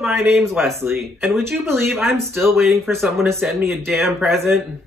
my name's Wesley, and would you believe I'm still waiting for someone to send me a damn present?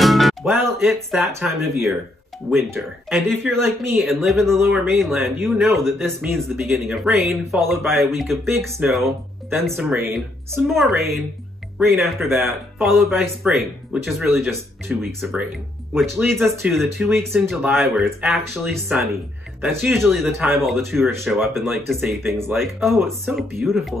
Well, it's that time of year winter. And if you're like me and live in the lower mainland, you know that this means the beginning of rain, followed by a week of big snow, then some rain, some more rain, rain after that, followed by spring, which is really just two weeks of rain. Which leads us to the two weeks in July where it's actually sunny. That's usually the time all the tourists show up and like to say things like, oh, it's so beautiful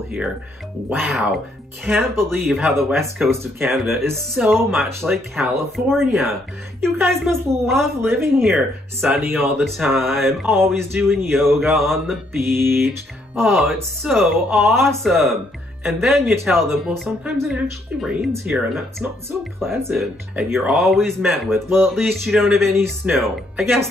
here. Wow, can't believe how the west coast of Canada is so much like California. You guys must love living here. Sunny all the time, always doing yoga on the beach. Oh, it's so awesome. And then you tell them, well, sometimes it actually rains here and that's not so pleasant. And you're always met with, well, at least you don't have any snow. I guess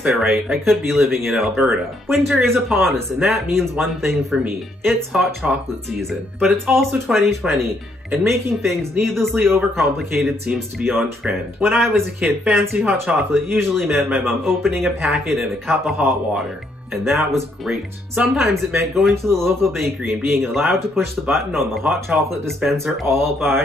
they're right, I could be living in Alberta. Winter is upon us and that means one thing for me. It's hot chocolate season. But it's also 2020 and making things needlessly overcomplicated seems to be on trend. When I was a kid, fancy hot chocolate usually meant my mom opening a packet and a cup of hot water and that was great. Sometimes it meant going to the local bakery and being allowed to push the button on the hot chocolate dispenser all by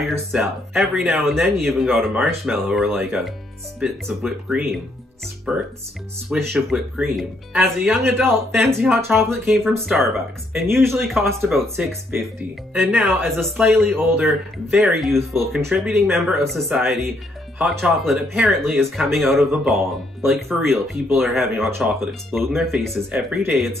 yourself. Every now and then you even got a marshmallow or like a spits of whipped cream. Spurts, swish of whipped cream. As a young adult, fancy hot chocolate came from Starbucks and usually cost about $6.50. And now, as a slightly older, very youthful, contributing member of society, hot chocolate apparently is coming out of a bomb. Like for real, people are having hot chocolate explode in their faces every day. It's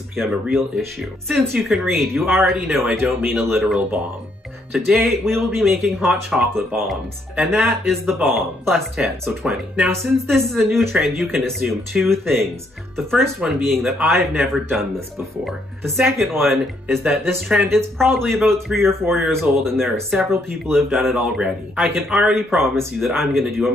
become a real issue. Since you can read, you already know I don't mean a literal bomb. Today, we will be making hot chocolate bombs, and that is the bomb, plus 10, so 20. Now, since this is a new trend, you can assume two things. The first one being that I've never done this before. The second one is that this trend is probably about three or four years old and there are several people who have done it already. I can already promise you that I'm gonna do a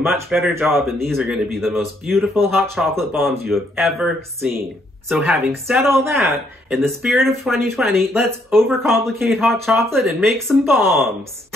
much better job and these are gonna be the most beautiful hot chocolate bombs you have ever seen. So having said all that, in the spirit of 2020, let's overcomplicate hot chocolate and make some bombs.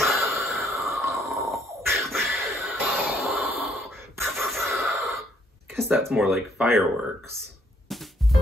Guess that's more like fireworks.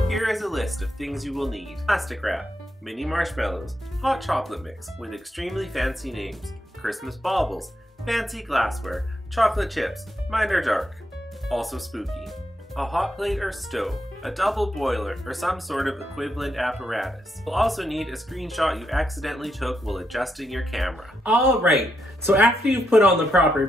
Here is a list of things you will need. Plastic wrap, mini marshmallows, hot chocolate mix with extremely fancy names, Christmas baubles, fancy glassware, chocolate chips, mine are dark, also spooky, a hot plate or stove, a double boiler, or some sort of equivalent apparatus. You'll also need a screenshot you accidentally took while adjusting your camera. Alright, so after you've put on the proper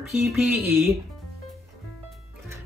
PPE,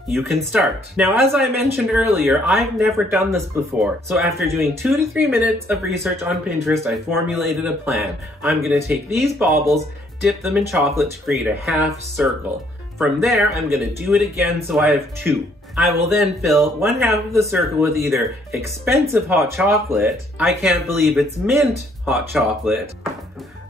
you can start. Now, as I mentioned earlier, I've never done this before. So after doing two to three minutes of research on Pinterest, I formulated a plan. I'm gonna take these baubles, dip them in chocolate to create a half circle. From there, I'm gonna do it again so I have two. I will then fill one half of the circle with either expensive hot chocolate, I can't believe it's mint hot chocolate,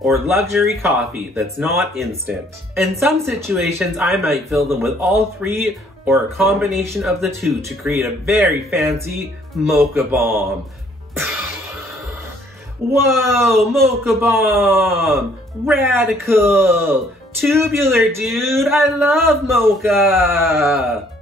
or luxury coffee that's not instant. In some situations, I might fill them with all three or a combination of the two to create a very fancy mocha bomb. Whoa, mocha bomb! Radical! Tubular, dude! I love mocha!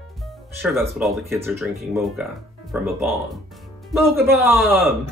Sure, that's what all the kids are drinking mocha from a bomb. Mocha bomb!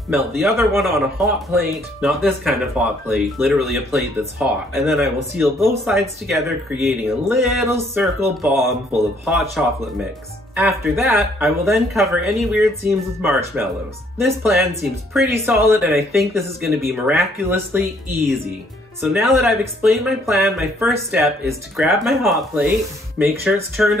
Melt the other one on a hot plate, not this kind of hot plate, literally a plate that's hot. And then I will seal both sides together, creating a little circle bomb full of hot chocolate mix. After that, I will then cover any weird seams with marshmallows. This plan seems pretty solid and I think this is gonna be miraculously easy. So now that I've explained my plan, my first step is to grab my hot plate, make sure it's turned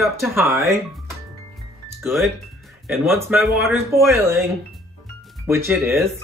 up to high. Good. And once my water's boiling, which it is,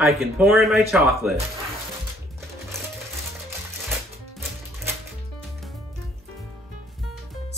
I can pour in my chocolate.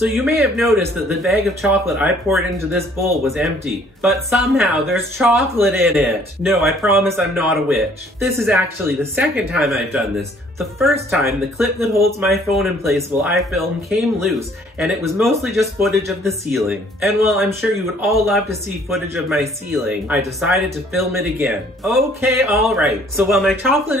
So you may have noticed that the bag of chocolate I poured into this bowl was empty, but somehow there's chocolate in it. No, I promise I'm not a witch. This is actually the second time I've done this. The first time, the clip that holds my phone in place while I film came loose, and it was mostly just footage of the ceiling. And while I'm sure you would all love to see footage of my ceiling, I decided to film it again. Okay, alright. So while my chocolate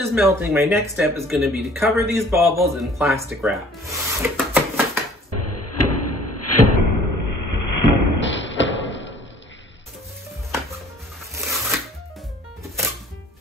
is melting, my next step is gonna be to cover these baubles in plastic wrap.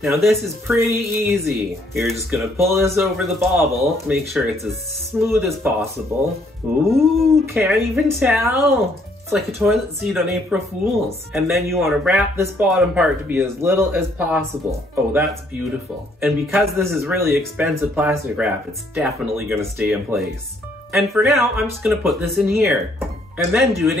Now this is pretty easy. You're just gonna pull this over the bauble, make sure it's as smooth as possible. Ooh, can't even tell. It's like a toilet seat on April Fools. And then you wanna wrap this bottom part to be as little as possible. Oh, that's beautiful. And because this is really expensive plastic wrap, it's definitely gonna stay in place. And for now, I'm just gonna put this in here. And then do it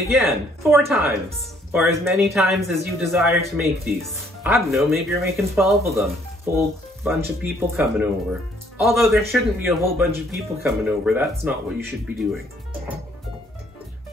again, four times. Or as many times as you desire to make these. I don't know, maybe you're making 12 of them. Whole bunch of people coming over. Although there shouldn't be a whole bunch of people coming over. That's not what you should be doing.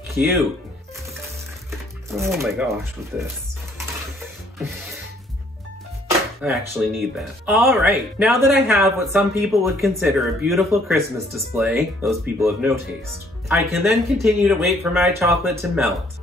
Cute. Oh my gosh, with this. I actually need that. All right, now that I have what some people would consider a beautiful Christmas display, those people have no taste, I can then continue to wait for my chocolate to melt.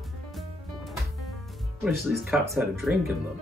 I Wish these cups had a drink in them.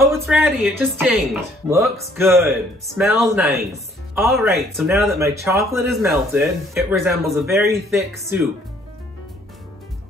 Oh, it's ready, it just dinged. Looks good, smells nice. All right, so now that my chocolate is melted, it resembles a very thick soup.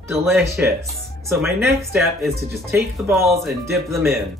Delicious. So my next step is to just take the balls and dip them in.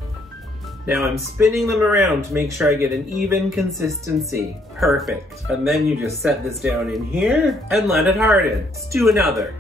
Now I'm spinning them around to make sure I get an even consistency. Perfect. And then you just set this down in here and let it harden. Let's do another.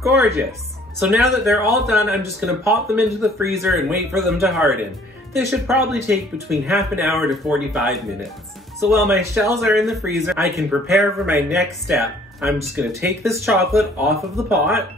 Gorgeous. So now that they're all done, I'm just gonna pop them into the freezer and wait for them to harden. They should probably take between half an hour to 45 minutes. So while my shells are in the freezer, I can prepare for my next step. I'm just gonna take this chocolate off of the pot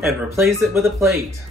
and replace it with a plate.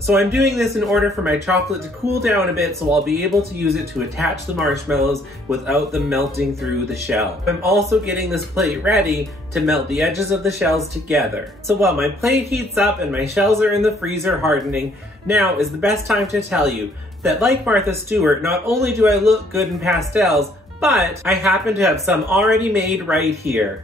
So I'm doing this in order for my chocolate to cool down a bit so I'll be able to use it to attach the marshmallows without them melting through the shell. I'm also getting this plate ready to melt the edges of the shells together. So while my plate heats up and my shells are in the freezer hardening, now is the best time to tell you that like Martha Stewart, not only do I look good in pastels, but I happen to have some already made right here.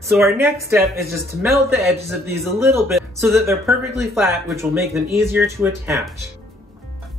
So our next step is just to melt the edges of these a little bit so that they're perfectly flat, which will make them easier to attach.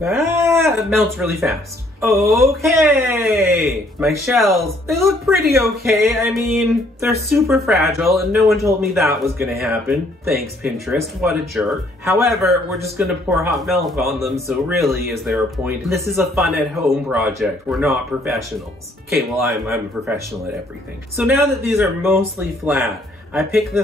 Ah, it melts really fast. Okay, my shells, they look pretty okay. I mean, they're super fragile and no one told me that was gonna happen. Thanks, Pinterest, what a jerk. However, we're just gonna pour hot milk on them, so really, is there a point? This is a fun at home project. We're not professionals. Okay, well, I'm, I'm a professional at everything. So now that these are mostly flat, I picked the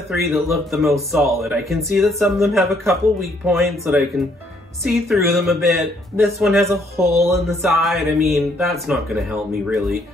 three that look the most solid. I can see that some of them have a couple weak points that I can see through them a bit. This one has a hole in the side. I mean, that's not gonna help me really.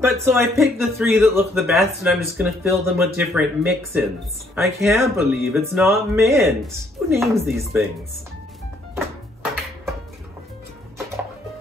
But so I picked the three that look the best and I'm just gonna fill them with different mix-ins. I can't believe it's not mint. Who names these things?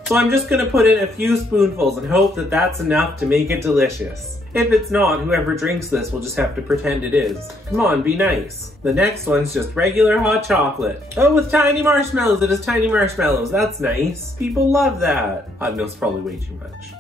So I'm just gonna put in a few spoonfuls and hope that that's enough to make it delicious. If it's not, whoever drinks this will just have to pretend it is. Come on, be nice. The next one's just regular hot chocolate. Oh, with tiny marshmallows. It has tiny marshmallows. That's nice. People love that. I know it's probably way too much.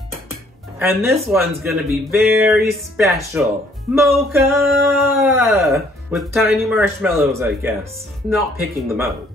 And this one's gonna be very special. Mocha! With tiny marshmallows, I guess. Not picking them out.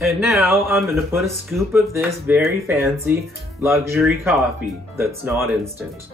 And now I'm gonna put a scoop of this very fancy luxury coffee that's not instant.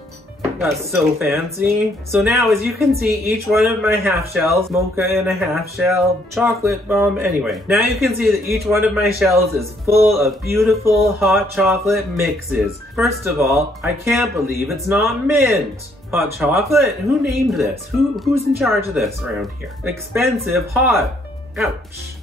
That's so fancy. So now, as you can see, each one of my half shells, mocha and a half shell, chocolate bomb, anyway. Now you can see that each one of my shells is full of beautiful hot chocolate mixes. First of all, I can't believe it's not mint. Hot chocolate? Who named this? Who Who's in charge of this around here? Expensive, hot. Ouch.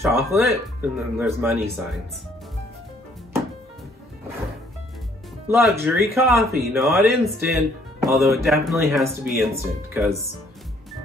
Chocolate, and then there's money signs. luxury coffee, not instant. Although it definitely has to be instant because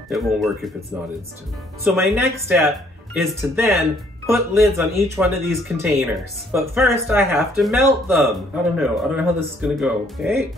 it won't work if it's not instant. So my next step is to then put lids on each one of these containers. But first I have to melt them. I don't know, I don't know how this is gonna go, okay?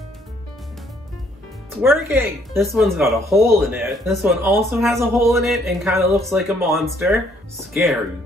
Working! This one's got a hole in it. This one also has a hole in it and kind of looks like a monster. Scary.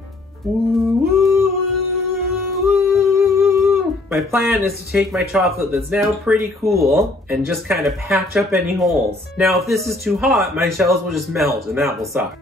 My plan is to take my chocolate that's now pretty cool and just kind of patch up any holes. Now, if this is too hot, my shells will just melt and that will suck.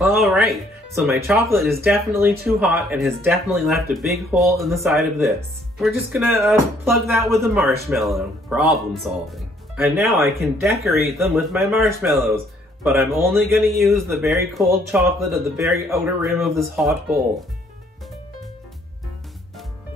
All right, so my chocolate is definitely too hot and has definitely left a big hole in the side of this. We're just gonna uh, plug that with a marshmallow. Problem solving. And now I can decorate them with my marshmallows, but I'm only gonna use the very cold chocolate at the very outer rim of this hot bowl.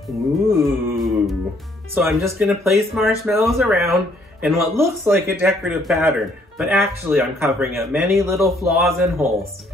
Ooh. So I'm just gonna place marshmallows around in what looks like a decorative pattern, but actually I'm covering up many little flaws and holes.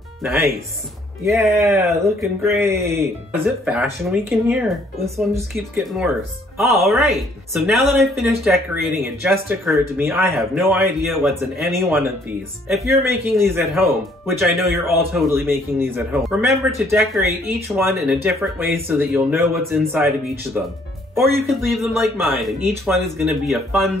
Nice. Yeah, looking great. Is it fashion week in here? This one just keeps getting worse. Oh, all right, so now that I've finished decorating, it just occurred to me I have no idea what's in any one of these. If you're making these at home, which I know you're all totally making these at home, remember to decorate each one in a different way so that you'll know what's inside of each of them. Or you could leave them like mine, and each one is gonna be a fun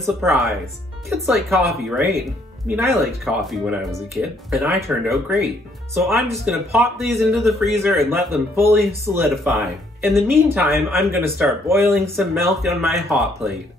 surprise. Kids like coffee, right? I mean, I liked coffee when I was a kid, and I turned out great. So I'm just gonna pop these into the freezer and let them fully solidify. In the meantime, I'm gonna start boiling some milk on my hot plate.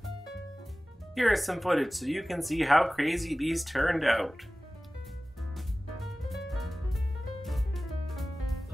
Here is some footage so you can see how crazy these turned out.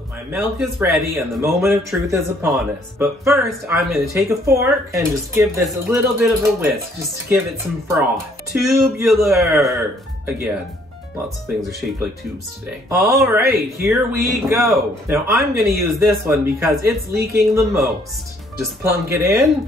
My milk is ready and the moment of truth is upon us. But first, I'm gonna take a fork and just give this a little bit of a whisk, just to give it some froth. Tubular! Again, lots of things are shaped like tubes today. All right, here we go. Now I'm gonna use this one because it's leaking the most. Just plunk it in.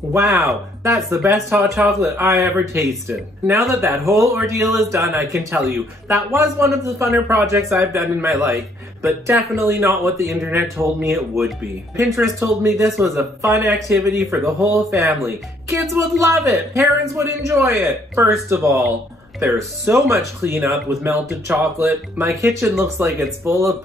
Wow, that's the best hot chocolate I ever tasted. Now that that whole ordeal is done, I can tell you, that was one of the funner projects I've done in my life, but definitely not what the internet told me it would be. Pinterest told me this was a fun activity for the whole family. Kids would love it, parents would enjoy it. First of all, there's so much cleanup with melted chocolate. My kitchen looks like it's full of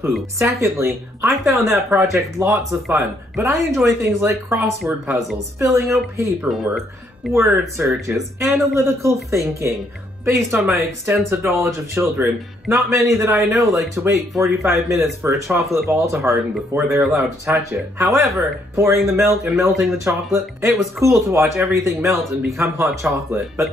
poop. Secondly, I found that project lots of fun, but I enjoy things like crossword puzzles, filling out paperwork, word searches, analytical thinking. Based on my extensive knowledge of children, not many that I know like to wait 45 minutes for a chocolate ball to harden before they're allowed to touch it. However, pouring the milk and melting the chocolate, it was cool to watch everything melt and become hot chocolate. But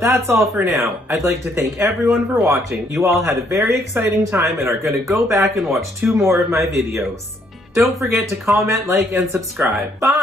that's all for now. I'd like to thank everyone for watching. You all had a very exciting time and are gonna go back and watch two more of my videos. Don't forget to comment, like, and subscribe. Bye!